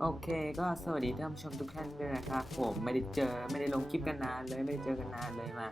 โอเคก็สวัสดีท่านผู้ชมทุกท่านด้วยนะครับผมไม่ได้เจอไม่ได้ลงคลิปกันนานเลยไม่ได้เจอกันนานเลยมา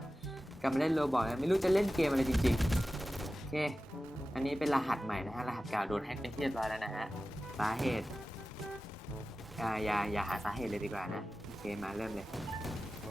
กลับมาเล่นโรบอทไม่รู้จะเล่นเกมอะไรจริงๆโอเค อันนี้เป็นรหัสใหม่นะฮะรหัสเก่าโดนแฮ็กเป็นที่เรียบร้อยแล้วนะฮะสาเหตุอ่าอย่าอย่าหาสาเหตุเลยดีกว่านะโอเคมาเริ่มเลย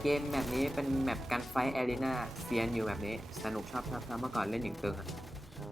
เกมแบบนี้เป็นแมปกันไฟแอรีนาเซียนอยู่แบบนี้สนุกชอบชอบชอบเมื่อก่อนเล่นอย่างตึง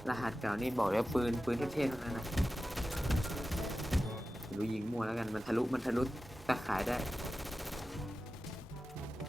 รหัสเก่านี่บอกเลยว่าปืนปืนเท่ๆทั้งนั้นนะ รู้ยิงมั่วแล้วกัน มันทะลุ มันทะลุตะขายได้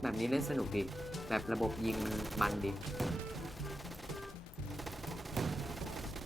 แบบนี้เล่นสนุกดี แบบระบบยิงมันมันดี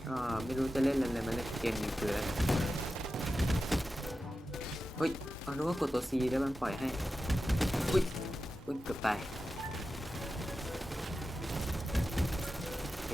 ก็ไม่รู้จะเล่นอะไรมาเล่นเกมยิงปืนแล้วกันเฮ้ยเอานึกว่ากดตัว C แล้วมันปล่อยให้ อุ้ย อุ้ย เกือบตายโอเค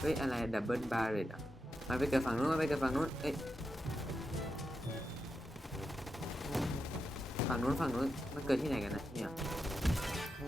เฮ้ย อะไรดับเบิลบาร์เรตอะมาไปเกิดฝั่งนู้นมาไปเกิดฝั่งนู้นเอ้ย ฝั่งนู้นฝั่งนู้นมันเกิดที่ไหนกันนะเนี่ย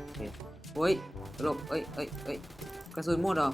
โอเคโอ้ยหลบเอ้ยเอ้ยเอ้ยกระสุนหมดหรอ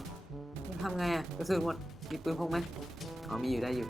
ทำไงอะกระสุนหมดมีปืนพกไหมเอ๋อมีอยู่ได้อยู่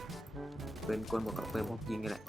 ปืนกลบวกกับปืนพกยิงกันแหละ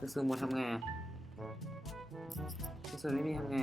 กระสุนหมดทำไงกระสุนไม่มีทำไง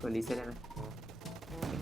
กดรีเซ็ตได้ไหม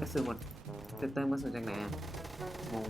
กระสุนหมดจะเติมกระสุนจากไหนงง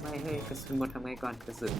ไม่เฮ้ยกระสุนหมดทำไงก่อนกระสุน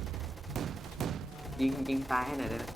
ยิงยิงตายให้หน่อยได้ไหม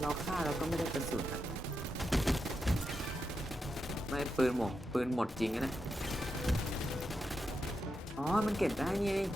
เราฆ่าเราก็ไม่ได้กระสุนอะไม่ปืนหมดปืนหมดจริงนะเนี่ยอ๋อ มันเก็บได้นี่เอง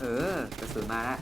เออกระสุนมาแล้ว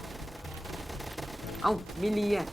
เอ้ามิลีอะ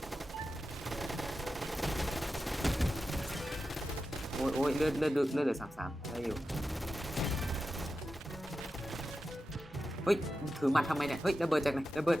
โอ้ยโอ้ยเลือดเลือดเลือดเลือดเหลือสามสามได้อยู่ ฮ้ยถือหมัดทำไมเนี่ยเฮ้ยระเบิดจากไหนระเบิด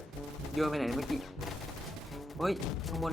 โยนไปไหนเมื่อกี้เฮ้ยข้างบน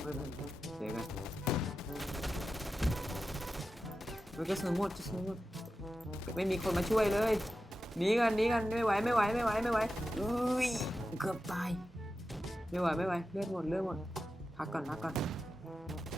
เฮ้ยเฮ้ยเสียกันเฮ้ยกระสุนหมดกระสุนหมดไม่มีคนมาช่วยเลยหนีกันหนีกันไม่ไหวไม่ไหวไม่ไหวไม่ไหวอุ้ยเกือบตายไม่ไหวไม่ไหวเลือดหมดเลือดหมดพักก่อนพักก่อน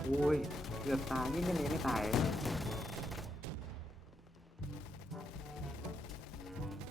โอ้ย เกือบตายนี่ไม่เนี้ไม่ตายเลย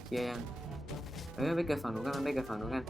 เคลียร์ยังเอ้ยไปเกิดฝั่งนู้นกันมันไปเกิดฝั่งนู้นกัน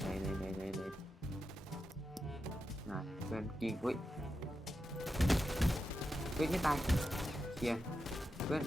ไหนไหนไหนไหนไหนน่ะเพื่อนกิงเฮ้ยเฮ้ยไม่ตายเคลียร์เพื่อน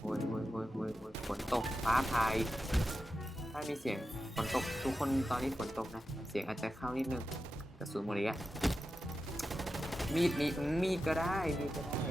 โอ้ยโอ้ยโอ้ยโอ้ยโอ้ยฝนตกฟ้าพายถ้ามีเสียงฝนตกทุกคนตอนนี้ฝนตกนะ เสียงอาจจะเข้านิดนึง กระสุนหมดเลยอะมีดมีมีดก็ได้ มีดก็ได้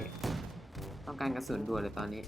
ต้องการกระสุนด่วนเลยตอนนี้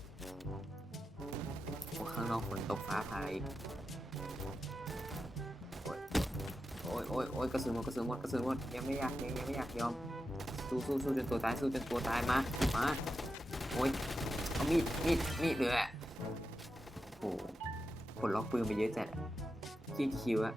โอ้ข้างนอกฝนตกฟ้าผ่าอีกโอ้ยโอ้ยโอ้ยโอ้ยกระสุนหมดกระสุนหมดกระสุนหมดยังไม่อยากยังยังไม่อยากยอม สู้สู้สู้จนตัวตายสู้จนตัวตายมา มาโอ้ยเอามีดมีดมีดเลยอะโอ้โหผลล็อกปืนไปเยอะจัดกี่คิวอะ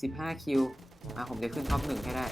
สิบห้าคิว มาผมจะขึ้นท็อปหนึ่งให้ได้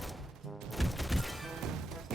โอเค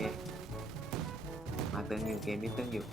มาเติมอยู่เกมนี้เติมอยู่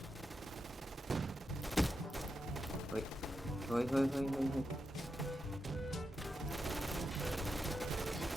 เฮ้ยเฮ้ยเฮ้ยเฮ้ย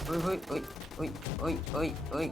เฮ้ยเฮ้ยเฮ้ยเฮ้ยเฮ้ยเฮ้ยเฮ้ยเฮ้ยเฮ้ย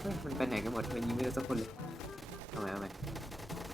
เฮ้ยมันไปไหนกันหมดมันยิงไม่ได้สักคนเลยเอาไมเอาไม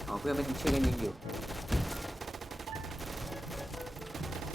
อ๋อเพื่อนมันช่วยกันยิงอยู่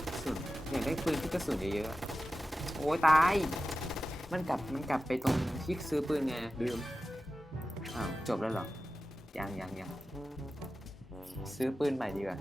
กระสุน อยากได้ปืนที่กระสุนเยอะๆอะโอ้ยตาย มันกลับมันกลับไปตรงที่ซื้อปืนไงลืมอ้าวจบแล้วเหรอยังยังยังซื้อปืนใหม่ดีกว่า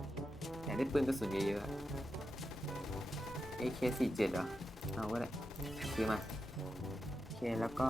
อยากได้ปืนกระสุนเยอะๆอะ AK47 เหรอเอาก็ได้ซื้อมาโอเคแล้วก็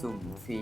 สุ่มฟรี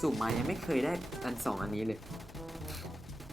สุ่มมายังไม่เคยได้อันสองอันนี้เลย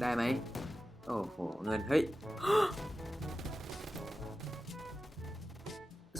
ได้ไหมโอ้โห เงิน เฮ้ย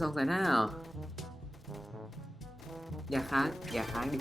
สองแสนห้าเหรอ อย่าค้าง อย่าค้างดิ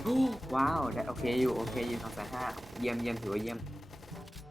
ว้าว ได้โอเคอยู่ โอเคอยู่สองแสนห้าเยี่ยมเยี่ยมถือว่าเยี่ยม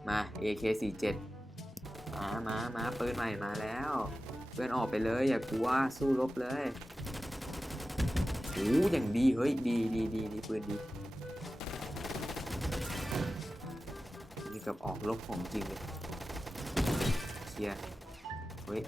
มา AK47 มามามาปืนใหม่มาแล้ว เพื่อนออกไปเลย อย่ากลัว สู้รบเลยโอ้อย่างดี เฮ้ย ดีดีดีดีปืนดี นี่กับออกรบของจริงเลย เคลียร์ เฮ้ย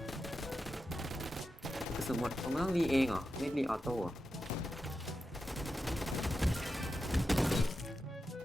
กระสุนหมดผมไมต้องรีเองเหรอ ไม่รีออโต้เหรอ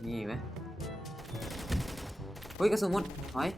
มีไหมเฮ้ยกระสุนหมดถอย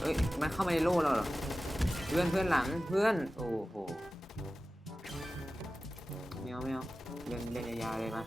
เฮ้ยมันเข้ามาในโล่เราเหรอ เพื่อนเพื่อนหลังเพื่อน โอ้โหไม่เอาไม่เอาเล่นเล่นยาวๆเลยมา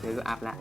เดี๋ยวก็อัพละ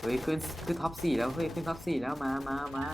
เฮ้ยขึ้นขึ้นท็อปสี่แล้วเฮ้ยขึ้นท็อปสี่แล้วมามามา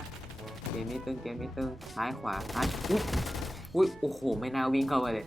เกมนี้ตึงเกมนี้ตึงซ้ายขวาซ้ายอุ้ยอุ้ยโอ้โหไม่น่าวิ่งเข้าไปเลย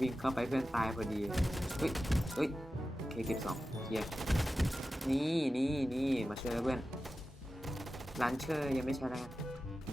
วิ่งเข้าไปเพื่อนตายพอดีเฮ้ยเฮ้ยเคเก็บสองเคลียร์นี่นี่นี่มาช่วยเพื่อนลันเชอร์ยังไม่ใช้แล้ว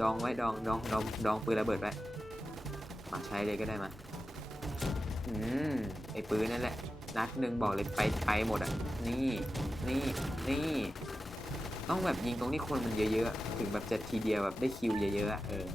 ดองไว้ดองดองดองดองปืนระเบิดไว้มาใช้เลยก็ได้มาอืมไอปืนนั่นแหละนัดหนึ่งบอกเลยไปไปหมดอะนี่นี่นี่ ต้องแบบยิงตรงที่คนมันเยอะๆอะถึงแบบจะทีเดียวแบบได้คิวเยอะๆอะเออ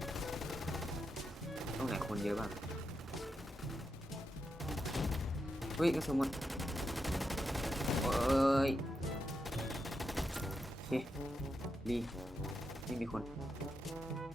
ตรงไหนคนเยอะบ้างเฮ้ยกระสุนหมดเอ้ยโอเคดีนี่มีคน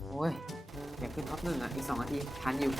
โอ้ย อยากขึ้นท็อปหนึ่งอะ อีกสองนาที ทันอยู่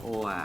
โอ้อะ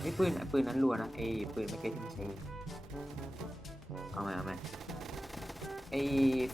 ไอ้ปืนไอ้ปืนนั้นรัวนะไอ้ปืนเมื่อกี้ที่มันใช้เอามาเอามา ไอ้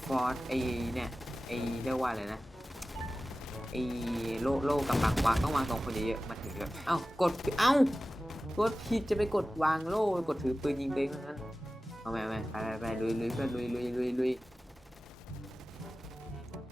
ฟอร์ดไอ้เนี่ยไอ้เรียกว่าอะไรนะไอ้โล่โล่กำบังวางต้องวางตรงคนเยอะๆมันถึงเอ้ากดเอ้ากดผิดจะไปกดวางโล่กดถือปืนยิงตัวเองนั้นเอามาเอามไปไปไปลุยลุยเพื่อนลุยลุยลุยลุย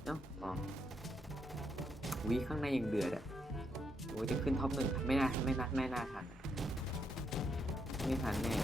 เนาะอ๋อวิข้างในยังเดือดอะโอ้ยจะขึ้นท็อปหนึ่งไม่น่าไม่น่าไม่น่าทันไม่ทันแน่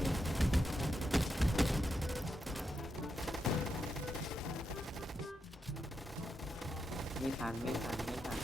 ไม่ทันไม่ทันไม่ทัน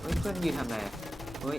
เฮ้ยเพื่อนยืนทำอะไรเฮ้ย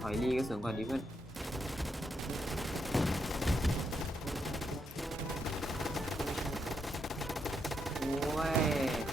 ถอยรีกระสุนก่อนดิเพื่อนโอ้ย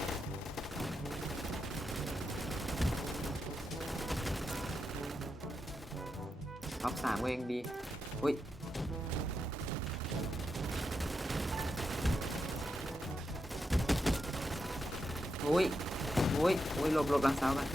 หลบหลบหลังเสากัน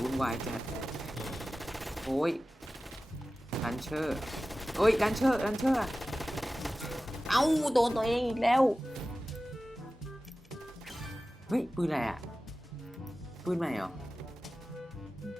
วุ่นวายจัดโอ้ยดันเชอร์โอ้ยดันเชอร์ดันเชอร์เอ้าโดนตัวเองอีกแล้ว เฮ้ย ปืนอะไรอะ ปืนใหม่เหรอ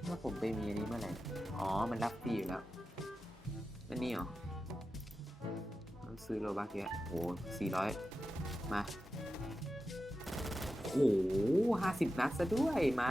ว่าผมไปมีอันนี้เมื่อไหร่ อ๋อ มันรับฟรีอยู่แล้ว อันนี้เหรอซื้อโลบักเยอะโอ้สี่ร้อยมา โอ้โหห้าสิบนัดซะด้วยมา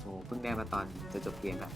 โอ้เพิ่งได้มาตอนจะจบเกมละ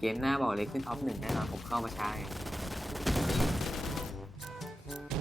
เกมหน้าบอกเลยขึ้นท็อปหนึ่งแน่นอนผมเข้ามาช้าไง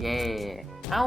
เย่เอ้า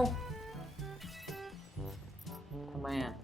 ทำไมอะ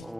โอ้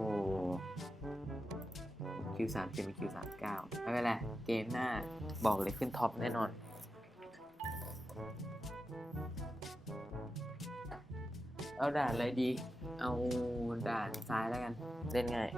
คิวสามเกมเป็นคิวสามเก้าไม่เป็นไรเกมหน้าบอกเลยขึ้นท็อปแน่นอน เอาด่านอะไรดี เอาด่านซ้ายแล้วกัน เล่นง่าย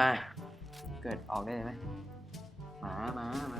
มา เกิดออกได้เลยไหมมามามา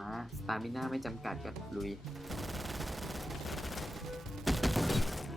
มาสตามิน่าไม่จำกัดกับลุย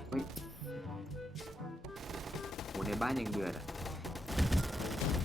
เฮ้ยโหในบ้านยังเดือดอะ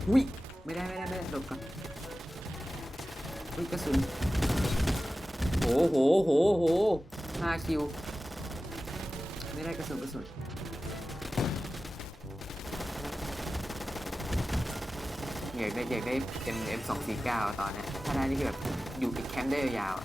อุ้ยไม่ได้ไม่ได้ไม่ได้หลบก่อน อุ้ยกระสุนโหโหโหโหห้าคิว ไม่ได้กระสุนกระสุนอยากได้อยากได้ M M สองสี่เก้าตอนเนี้ยถ้าได้นี่คือแบบอยู่อีกแคมป์ได้ยาว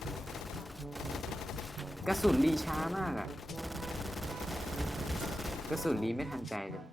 ๆกระสุนรีช้ามากอะกระสุนรีไม่ทันใจเลย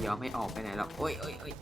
ไม่ยอมให้ออกไปไหนหรอกโอ้ยโอ้ยโอ้ย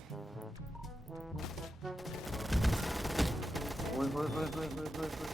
โอ้ยโอ้ยโอ้ยโอ้ยโอ้ยโอ้ยโอ้ย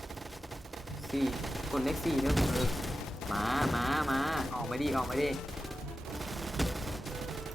สี่กดเลขสี่เรื่องเออมามามาออกมาดิออกมาดิ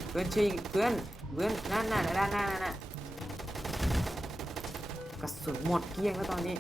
เพื่อนช่วยเพื่อนเพื่อนนั่นน่ะด้านหน้านั่นน่ะกระสุนหมดเกลี้ยงแล้วตอนนี้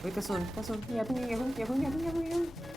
เฮ้ยกระสุนกระสุนอย่าเพิ่งยิงอย่าเพิ่งอย่าเพิ่งอย่าเพิ่งอย่าเพิ่ง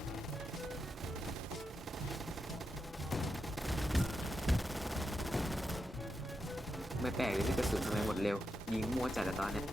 แปลกเลยที่กระสุนทำไมหมดเร็ว ยิงมั่วจัดแต่ตอนเนี้ย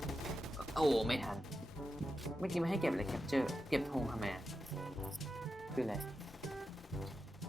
โอ้ไม่ทัน เมื่อกี้ไม่ให้เก็บอะไรแคปเจอร์ เก็บธงทำไมอะคืออะไร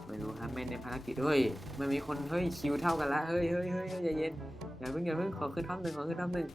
ไม่รู้ครับไม่ในภารกิจเฮ้ย มันมีคนเฮ้ยคิวเท่ากันละ เฮ้ยเฮ้ยเฮ้ยเฮ้ยใจเย็นอย่าเพิ่งอย่าเพิ่งขอขึ้นท็อปหนึ่งขอขึ้นท็อปหนึ่ง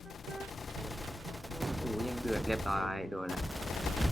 โอ้โหยังเดือดเรียบร้อยโดนละ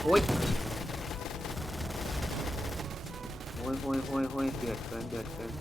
โอ้ยโอ้ยโอ้ยโอ้ยโอ้ยเดือดเกินเดือดเกิน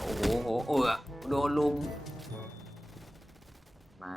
โอ้โหโอ้โหเออโดนลุม มา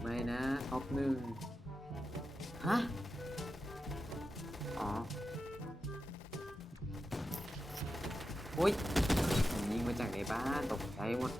ไม่นะท็อปหนึ่งฮะ อ๋อโอ้ยยิงมาจากในบ้านตกใจหมด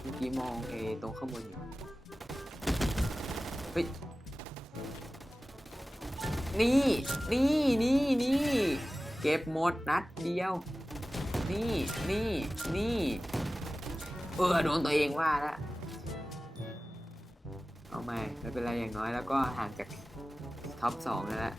เมื่อกี้มองเอตรงข้างบนอยู่เฮ้ยนี่ นี่ นี่ นี่ เก็บหมดนัดเดียว นี่นี่นี่เออโดนตัวเองว่าละเอาใหม่ไม่เป็นไรอย่างน้อยแล้วก็ห่างจากท็อปสองแล้ว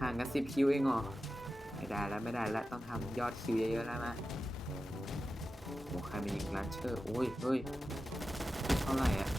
ห่างกันสิบคิวเองเหรอไม่ได้แล้วไม่ได้แล้วต้องทำยอดคิวเยอะๆแล้วนะโอ้ใครมายิงลันเชอร์โอ้ยเฮ้ยเท่าไหร่อะ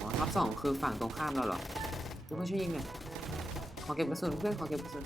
อ๋อท็อปสองคือฝั่งตรงข้ามเราเหรอเพื่อนช่วยยิงหน่อยขอเก็บกระสุนเพื่อนขอเก็บกระสุน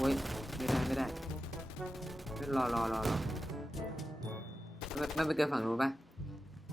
อ้ยไม่ได้ไม่ได้รอรอรอรอมันมันไปเกิดฝั่งนู้นปะ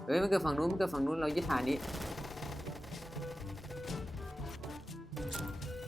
เฮ้ยมันเกิดฝั่งนู้นมันเกิดฝั่งนู้นเรายึดฐานนี้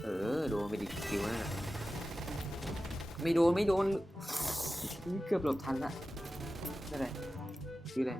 เออโดนไปดิคิวนั่นแหละไม่โดนไม่โดนเกือบหลบทันละได้ไรชื่ออะไร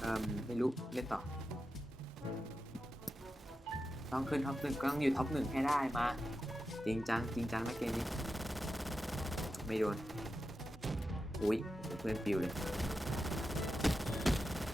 เอ่มไม่รู้เล่นต่อต้องขึ้นท็อปหนึ่งก็ต้องอยู่ท็อปหนึ่งให้ได้มา จริงจังจริงจังนะเกมนี้ ไม่โดน อุ้ยเพื่อนปิวเลย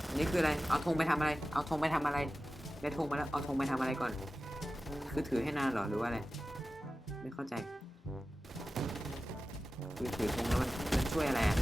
อันนี่คืออะไร เอาธงไปทำอะไร เอาธงไปทำอะไร ได้ธงมาแล้ว เอาธงไปทำอะไรก่อน คือถือให้นานเหรอ หรือว่าอะไร ไม่เข้าใจ คือถือธงแล้วมันมันช่วยอะไรอะ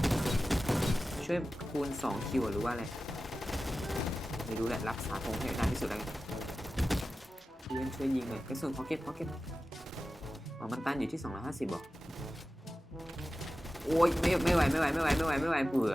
ช่วยคูณ2คิวหรือว่าอะไร ไม่รู้แหละ รักษาธงให้นานที่สุดแล้วเพื่อนช่วยยิงหน่อยกระสุนพอเก็ตพอเก็ตอ๋อมันตันอยู่ที่ 250บอก โอ้ยไม่ไม่ไหวไม่ไหวไม่ไหวไม่ไหวไม่ไหวเบื่อ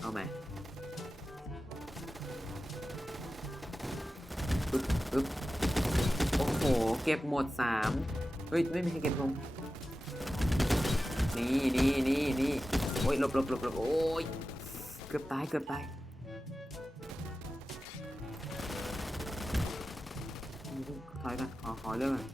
เอาใหมปึ๊บปึ๊บโอ้โห เก็บหมดสามเฮ้ย ไม่มีใครเก็บธงนี่นี่นี่นี่โอ้ยหลบหลบหลบหลบโอ้ย เกือบตาย เกือบตาย ถอยกันขอขอเรื่องก่อน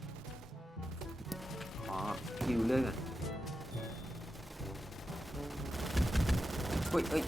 ขอคิวเรื่องก่อนเฮ้ยเฮ้ย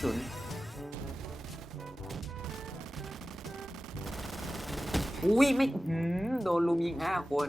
ศูนย์อุ้ยไม่หือโดนลุมยิงห้าคน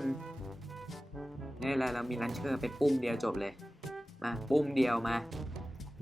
นี่แหละเรามีลันเชอร์ไปปุ้มเดียวจบเลย มาปุ้มเดียวมา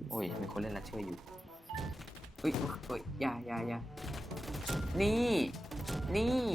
โอ้ยมีคนเล่นลันเชอร์อยู่เฮ้ยเฮ้ยอยาอยาอยานี่ นี่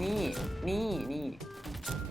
นี่ นี่ นี่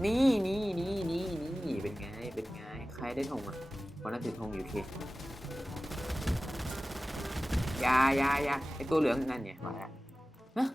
นี่ นี่ นี่ นี่ นี่ เป็นไง เป็นไง ใครได้ธงอะเพราะนั่นถือธงอยู่เคยายายาไอตัวเหลืองนั่นเนี่ยมาแล้วฮะ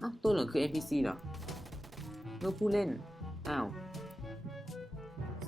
อ้าวตัวเหลืองคือ NPC เหรอเมื่อผู้เล่น อ้าว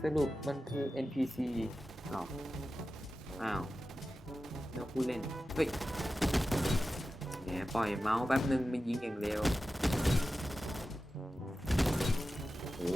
สรุปมันคือ NPC หรอ อ้าวเมื่อผู้เล่น เฮ้ยเนี่ปล่อยเมาส์แป๊บนึงมันยิงอย่างเร็ว โอ้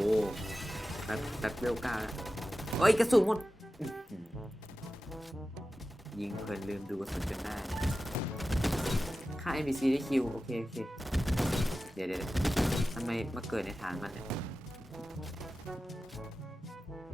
แป๊บแป๊บเวลเก้าแล้วเฮ้ยกระสุนหมด ยิงเพลินลืมดูกระสุนจนได้ค่า NPC ได้คิว โอเค โอเคเดี๋ยวเดี๋ยวเดี๋ยวทำไมมาเกิดในฐานมันเนี่ย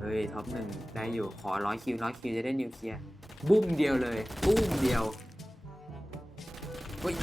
เฮ้ย ท็อปหนึ่งได้อยู่ ขอร้อยคิวร้อยคิวจะได้นิวเคลียร์ บุ้มเดียวเลยปุ้มเดียวเฮ้ย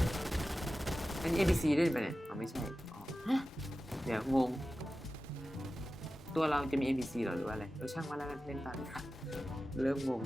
อันนี้ NPC เล่นไปเนี่ยอ๋อไม่ใช่อ๋อฮะเดี๋ยวงง ตัวเราจะมี NPC เหรอหรือว่าอะไรเออช่างมาแล้วกันเล่นตามนี้ค่ะเริ่มงง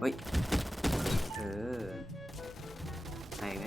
เฮ้ยเออใช่ไหม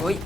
เฮ้ย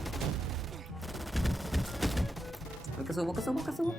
เฮ้ยกระสุนกระสุนกระสุน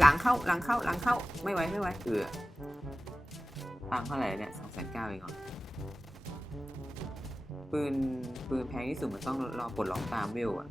หลังเข้าหลังเข้าหลังเข้าไม่ไหวไม่ไหวเออตังเท่าไหร่เนี่ยสองแสนเก้าเองเหรอปืนปืนแพงที่สุดมันต้องรอปลดล็อกตามเวอะ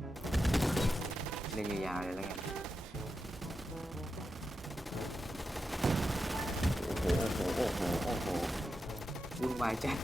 เล่นยาวๆเลยแล้วกันโอ้โหโอ้โหโอ้โหโอ้โหวุ่นวายจัด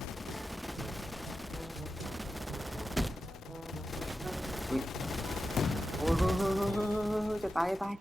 โอ้ยเฮ้ยเฮ้ยเฮ้ยเฮ้ยเฮ้ยเฮ้ยจะตายจะตาย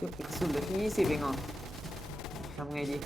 อีกสุดเหลือที่ยี่สิบเองเหรอทำไงดี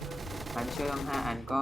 พันเชื่อต้องห้าอันก็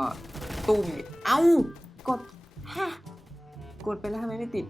ตุ้มเอ้ากดฮะกดไปแล้วทำไมไม่ติด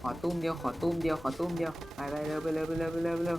ขอตุ้มเดียวขอตุ้มเดียวขอตุ้มเดียวไปไปเร็วไปเร็วไปเร็วไปเร็วไปเร็ว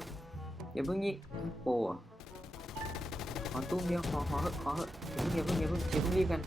อย่าเพิ่งยิงโปรอะขอตุ้มเดียวขอขอเหอะขอเหอะอย่าเพิ่งอย่าเพิ่งอย่าเพิ่งอย่าเพิ่งรีบกัน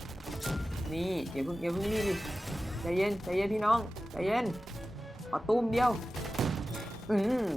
นี่อย่าเพิ่งอย่าเพิ่งรีบใจเย็นใจเย็นพี่น้องใจเย็นขอตุ้มเดียว อืม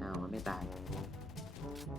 อ้าวมันไม่ตาย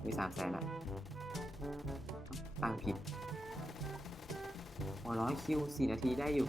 มีสามแสนละตั้งผิดพอร้อยคิวสี่นาทีได้อยู่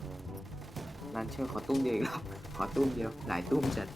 รันเชอร์ขอตุ้มเดียวอีกรอบขอตุ้มเดียว หลายตุ้มจัด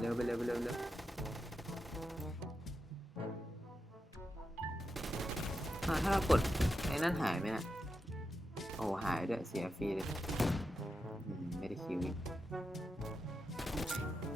เร็วไปเร็วไปเร็วเร็วอ่าถ้าเรากดไอ้นั่นหายไหมนะโอ้หายด้วยเสียฟรีเลย ไม่ได้คิวอีก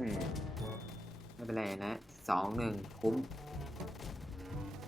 อืมไม่เป็นไรนะสองหนึ่งคุ้ม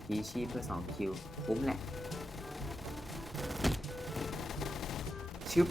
พีชีพเพื่อสองคิว คุ้มแหละ ชึบ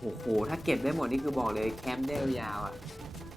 โอ้โห ถ้าเก็บได้หมดนี่คือบอกเลยแคมป์ได้ยาวอะ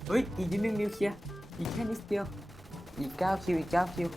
เฮ้ย อีกนิดนึงนิวเคลียร์อีกแค่นิดเดียว อีก 9 คิว อีก 9 คิว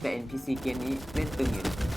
แต่ NPC เกมนี้เล่นตึงอยู่นะ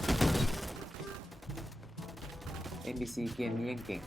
NPC เกมนี้ยังเก่ง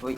เฮ้ย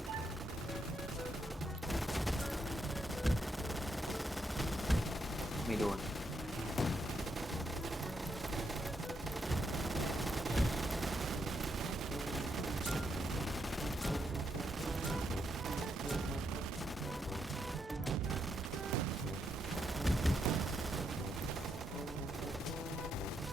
ไม่โดน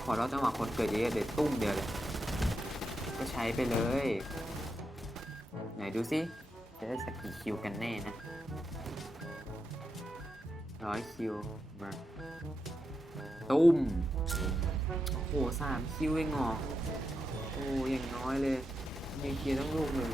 ขอเราจังหวะคนเกิดเยอะเดี๋ยวตุ้มเดียวเลย ก็ใช้ไปเลย ดูสิจะได้สักกี่คิวกันแน่นะร้อยคิวมาตุ้มโอ้โหสามคิวเองเหรอโอ้อย่างน้อยเลยมีเคียร์ต้องลูกหนึ่ง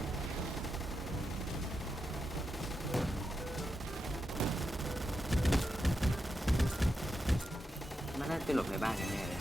มันน่าจะหลบในบ้านกันแน่เลย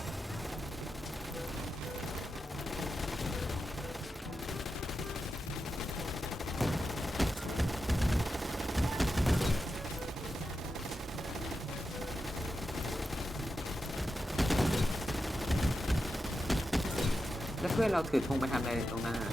อนเราถือธงไปทำอะไรตรงนั้นอะ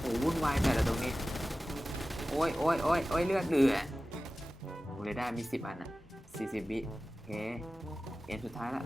โอ้วุ่นวายแต่ละตรงนี้ โอ้ยโอ้ยโอ้ยโอ้ยเลือดเดือดโอเรด้มีสิบอันอะสี่สิบวิโอเคเกมสุดท้ายละ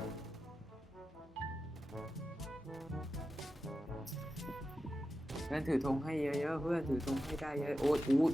เพื่อนถือธงให้เยอะๆเพื่อนถือธงให้ได้เยอะโอ้ยอู้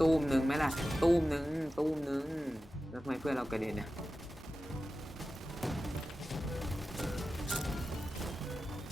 ตูมหนึ่งไหมล่ะ ตูมหนึ่งตูมหนึ่งแล้วทำไมเพื่อนเรากระเด็นเนี่ย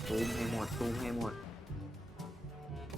ตูมให้หมดตูมให้หมด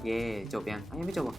เย่จบยังยังไม่จบอะ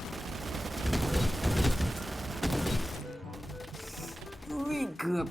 อุ้ยเกือบ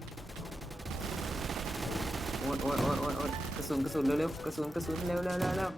โอ๊ยโอ๊ยโอ๊ยโอ๊ยกระสุนกระสุนเร็วๆกระสุนกระสุนเร็วเร็วเร็วเร็ว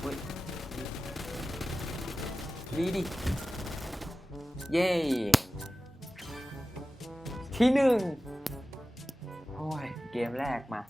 โอ๊ย ดีดิ เย้ที่หนึ่งโอ้ย เกมแรกมา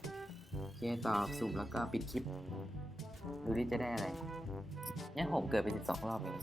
เกมตอบสุ่มแล้วก็ปิดคลิป ดูดิจะได้อะไร เนี่ยผมเกิดไป12รอบเอง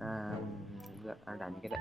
อ่าเลือกอันดับนี้ก็ได้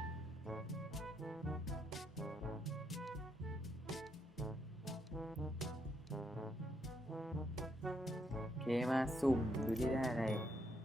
เคมาสุ่มดูที่ได้อะไร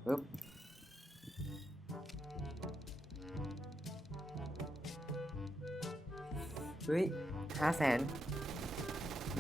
ปึ๊บเฮ้ยห้าแสน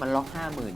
มันล็อกห้าหมื่น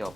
จบ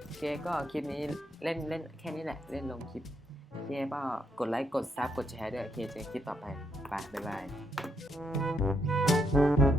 โอเคก็คลิปนี้เล่นเล่นแค่นี้แหละ เล่นลงคลิปโอเคก็กดไลค์ กดซับกดแชร์ด้วย โอเคเจอคลิปต่อไป ไป บ๊ายบาย